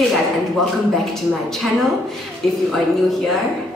Hey guys and welcome back to my channel. If you are new here,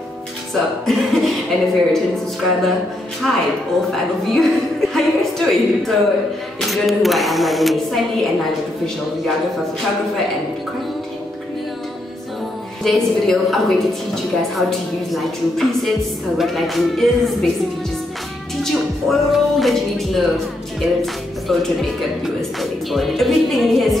so and if you're a returning subscriber, hi all five of you. How are you guys doing? So if you don't know who I am, my name is Sunny and I'm a professional videographer, photographer and content creator. So today's video I'm going to teach you guys how to use Lightroom presets, what Lightroom is, basically just teach you all that you need to know to edit a photo and make a new aesthetic. Everything in here is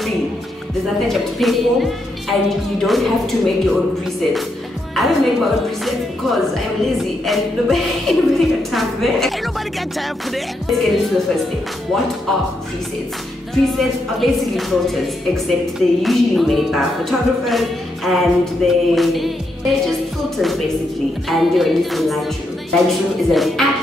free. There's nothing you have to pay for and you don't have to make your own presets. I don't make my own presets because I'm lazy and nobody, time for that. Ain't nobody got time for that. Let's get into the first thing. What are presets? Presets are basically filters, except they're usually made by photographers and they they're just filters basically, and they're used in Lightroom. Lightroom is an app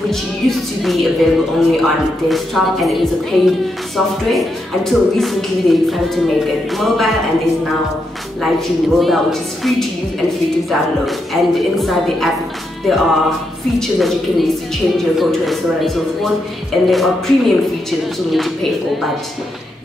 which used to be available only on desktop and it is a paid software. Until recently they decided to make it mobile and there's now Lightroom mobile which is free to use and free to download. And inside the app there are features that you can use to change your photo and so on and so forth. And there are premium features which you need to pay for but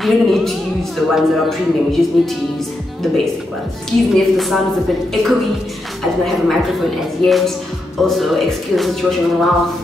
you don't need to use the ones that are premium. You just need to use the basic ones. Excuse me if the sound is a bit echoey. I do not have a microphone as yet also excuse the situation in my mouth.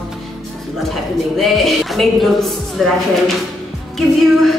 What's happening there? I made notes so that I can give you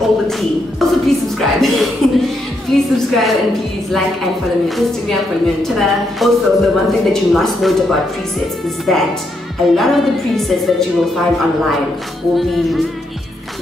all the tea. Also please subscribe. Please subscribe and please like and follow me on Instagram, follow me on Twitter. Also, the one thing that you must note about presets is that a lot of the presets that you will find online will be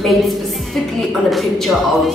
made specifically on a picture of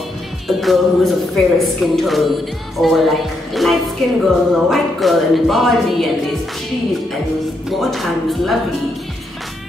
a girl who is a fairer skin tone or like light skinned girl a white girl and body and there's trees and water is lovely.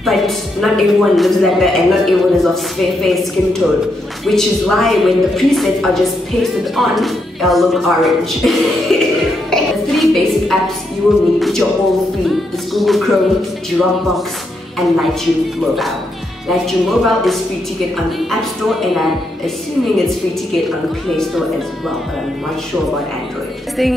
But not everyone lives like that and not everyone is of fair, fair skin tone which is why when the presets are just pasted on they'll look orange. The three basic apps you will need which are all free is Google Chrome, Dropbox and Lightroom Mobile Lightroom Mobile is free to get on the App Store and I'm assuming it's free to get on the Play Store as well but I'm not sure about Android first thing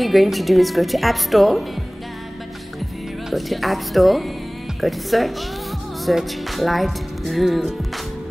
you're going to do is go to App Store go to App Store go to search search Lightroom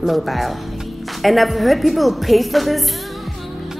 Mobile. And I've heard people pay for this.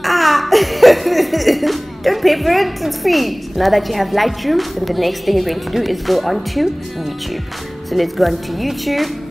Ah! Don't pay for it, it's free. Now that you have Lightroom, then the next thing you're going to do is go onto YouTube. So let's go onto YouTube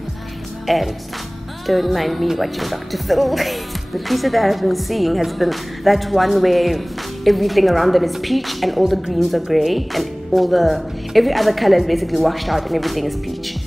and don't mind me watching Dr. Phil. the preset that I've been seeing has been that one where everything around it is peach and all the greens are grey and all the every other color is basically washed out and everything is peach.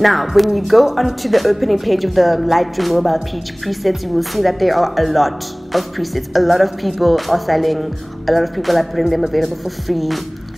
Now, when you go onto the opening page of the Lightroom Mobile Peach presets, you will see that there are a lot of presets. A lot of people are selling, a lot of people are putting them available for free.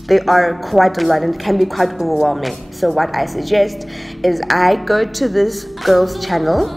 They are quite a lot and can be quite overwhelming. So, what I suggest is I go to this girl's channel.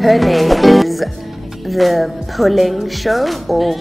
Her name is The Pulling Show or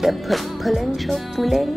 The Pulling Show? Pulling?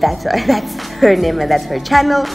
That's, that's her name and that's her channel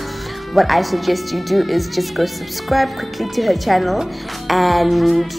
what I suggest you do is just go subscribe quickly to her channel and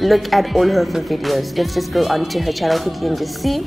look at all of her videos. Let's just go onto her channel quickly and just see.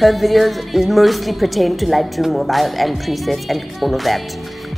Her videos mostly pertain to Lightroom mobile and presets and all of that.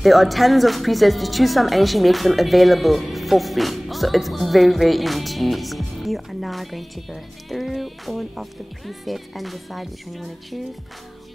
There are tons of presets to choose from and she makes them available for free. So it's very, very easy to use. You are now going to go through all of the presets and decide which one you want to choose.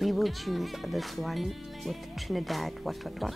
We will choose this one with Trinidad what what what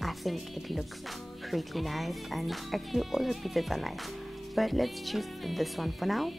I think it looks pretty nice and actually all the pieces are nice but let's choose this one for now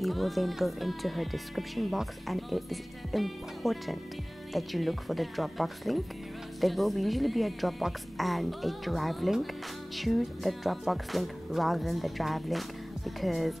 you will then go into her description box and it is important that you look for the Dropbox link. There will usually be a Dropbox and a Drive link. Choose the Dropbox link rather than the Drive link because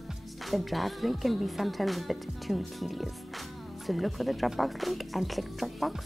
the Drive link can be sometimes a bit too tedious. So look for the Dropbox link and click Dropbox.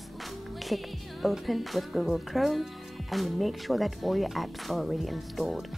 Click open with Google Chrome and make sure that all your apps are already installed.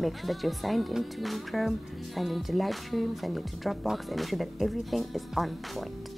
Make sure that you're signed into Chrome, signed into Lightroom, signed into Dropbox, and make sure that everything is on point.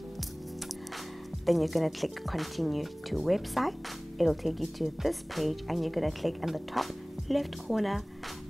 Then you're going to click continue to website. It'll take you to this page, and you're going to click in the top left corner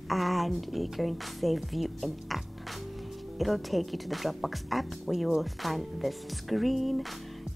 and you're going to say view in app. It'll take you to the Dropbox app where you will find this screen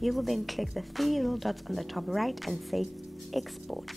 you will then click the three little dots on the top right and say export.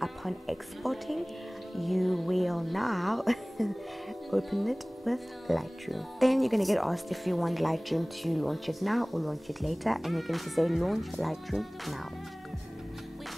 Upon exporting, you will now open it with Lightroom. Then you're going to get asked if you want Lightroom to launch it now or launch it later, and you're going to say launch Lightroom now.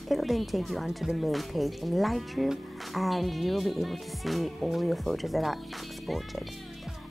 It'll then take you onto the main page in Lightroom, and you'll be able to see all your photos that are exported.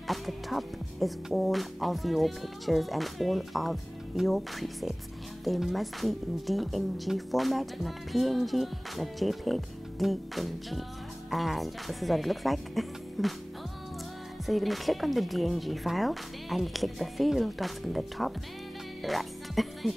At the top is all of your pictures and all of your presets. They must be in DNG format, not PNG, not JPEG, DNG. And this is what it looks like. so you're going to click on the DNG file and click the three little dots in the top right.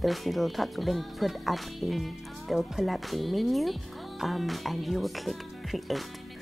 Those three little dots will then put up in they'll pull up a menu um, and you will click create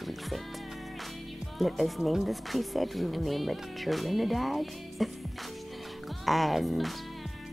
preset. Let us name this preset. We will name it Trinidad. and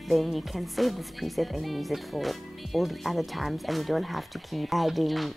then you can save this preset and use it for all the other times and you don't have to keep adding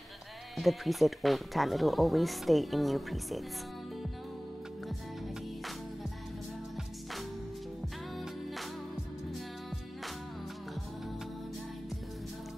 the preset all the time. It will always stay in your presets.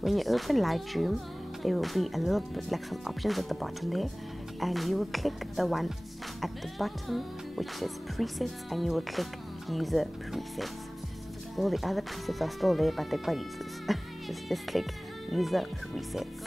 When you open Lightroom, there will be a little bit like some options at the bottom there and you will click the one at the bottom which says presets and you will click user presets all the other presets are still there but they're quite useless just, just click user presets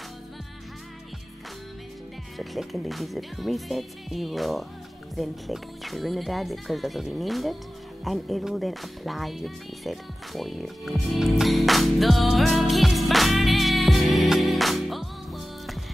so click in the user presets. You will then click Trinidad because that's what we named it and it will then apply your preset for you.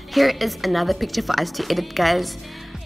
Here is another picture for us to edit guys.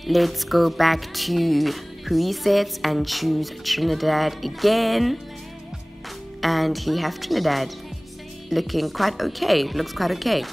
Let's go back to presets and choose Trinidad again. And here you have Trinidad. Looking quite okay. Looks quite okay.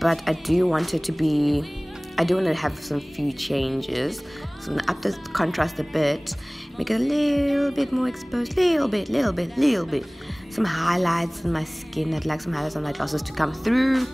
But I do want it to be I do want to have some few changes. So I'm going to up the contrast a bit make it a little bit more exposed little bit little bit little bit. Some highlights in my skin I'd like some highlights on my glasses to come through.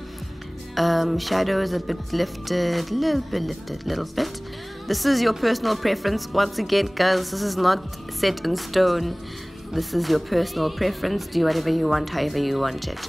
Um, shadows a bit lifted little bit lifted little bit. This is your personal preference once again guys. This is not set in stone. This is your personal preference. Do whatever you want however you want it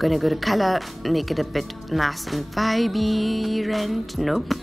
gonna go to color make it a bit nice and vibrant nope.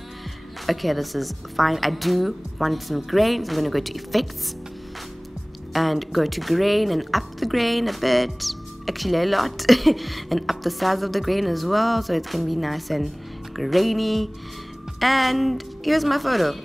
Okay this is fine. I do want some grain so i'm gonna go to effects and go to grain and up the grain a bit. Actually a lot. And up the size of the grain as well so it can be nice and grainy. And here's my photo.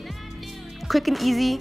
Quick and easy.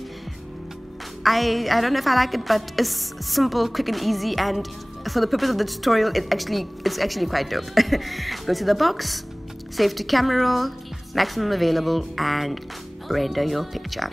I, I don't know if I like it but it's simple quick and easy and for the purpose of the tutorial it's actually it's actually quite dope. Go to the box save to camera roll maximum available and render your picture.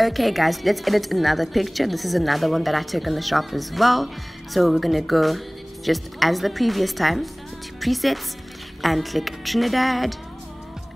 Okay guys let's edit another picture. This is another one that I took in the shop as well. So we're gonna go just as the previous time to presets and click Trinidad.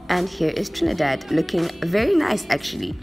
And here is Trinidad looking very nice actually.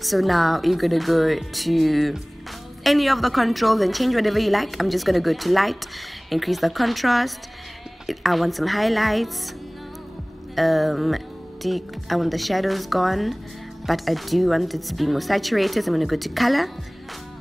So now you're gonna go to any of the controls and change whatever you like I'm just gonna go to light increase the contrast. I want some highlights. Um, I want the shadows gone but I do want it to be more saturated so I'm gonna go to color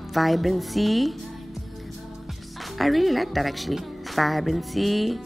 vibrancy. I really like that actually. Vibrancy.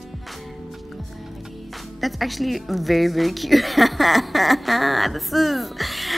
That's actually very very cute. This is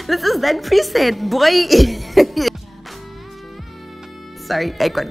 this is that preset boy sorry i got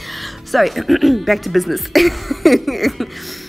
sorry back to business.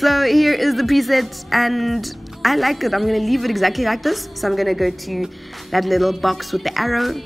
So here is the preset and i like it. I'm gonna leave it exactly like this. So i'm gonna go to that little box with the arrow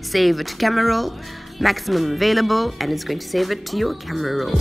save it to camera roll maximum available and it's going to save it to your camera roll.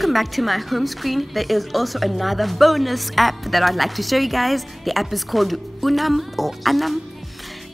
Come back to my home screen, there is also another bonus app that I'd like to show you guys. The app is called Unum or Anam.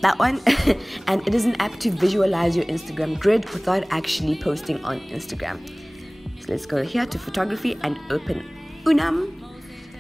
That one, and it is an app to visualize your Instagram grid without actually posting on Instagram. So let's go here to photography and open Unum.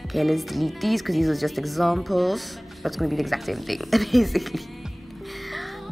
Okay, let's delete these because these are just examples, it's going to be the exact same thing, basically.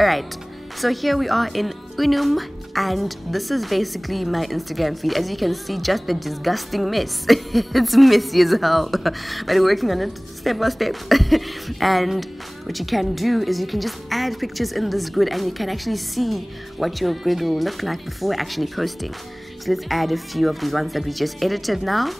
Alright, so here we are in Unum and this is basically my Instagram feed. As you can see, just a disgusting mess. it's messy as hell, but we're working on it step by step. and what you can do is you can just add pictures in this grid and you can actually see what your grid will look like before actually posting. So let's add a few of these ones that we just edited now.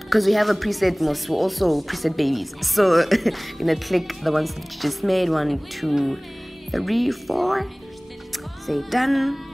because we have a preset most, we're also preset babies. So you're gonna click the ones that you just made one, two, three, four. Say done.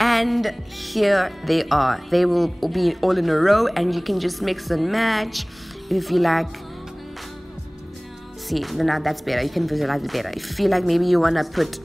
And here they are. They will be all in a row, and you can just mix and match. If you like see now that's better. You can visualize it better. If you feel like maybe you want to put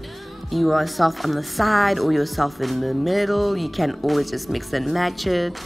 yourself on the side or yourself in the middle you can always just mix and match it.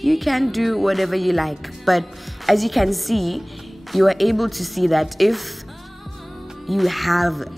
You can do whatever you like. But as you can see you are able to see that if you have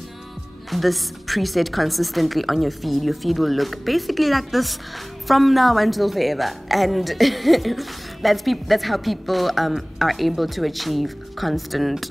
this preset consistently on your feed. Your feed will look basically like this from now until forever. And that's pe- that's how people um, are able to achieve constant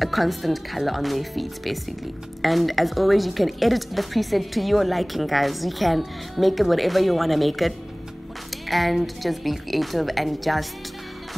a constant color on their feeds basically. And as always you can edit the preset to your liking guys. You can make it whatever you want to make it. And just be creative and just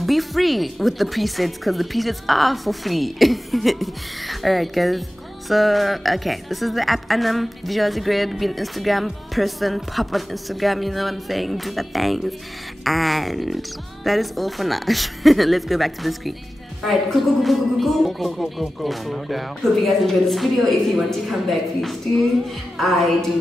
be free with the presets because the presets are for free. All right guys so okay this is the app anam visualize grid be an instagram person pop on instagram you know what i'm saying do the things and that is all for now let's go back to the screen Alright, cool, cool, cool, cool, cool, cool. Cool, cool, cool, cool, cool. No doubt. Hope you guys enjoyed this video. If you want to come back, please do. I do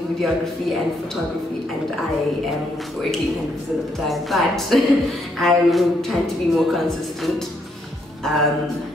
videography and photography and I am working 100% of the time, but I'm trying to be more consistent. Um,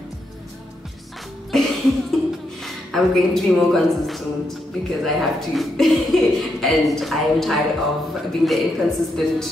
I'm going to be more consistent because I have to. and I am tired of being the inconsistent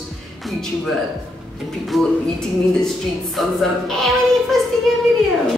YouTuber and people meeting me in the streets on some, hey, when are you posting a video?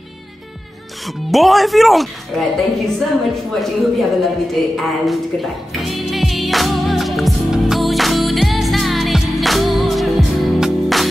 Boy, if you don't. Alright, thank you so much for watching. Hope you have a lovely day and goodbye.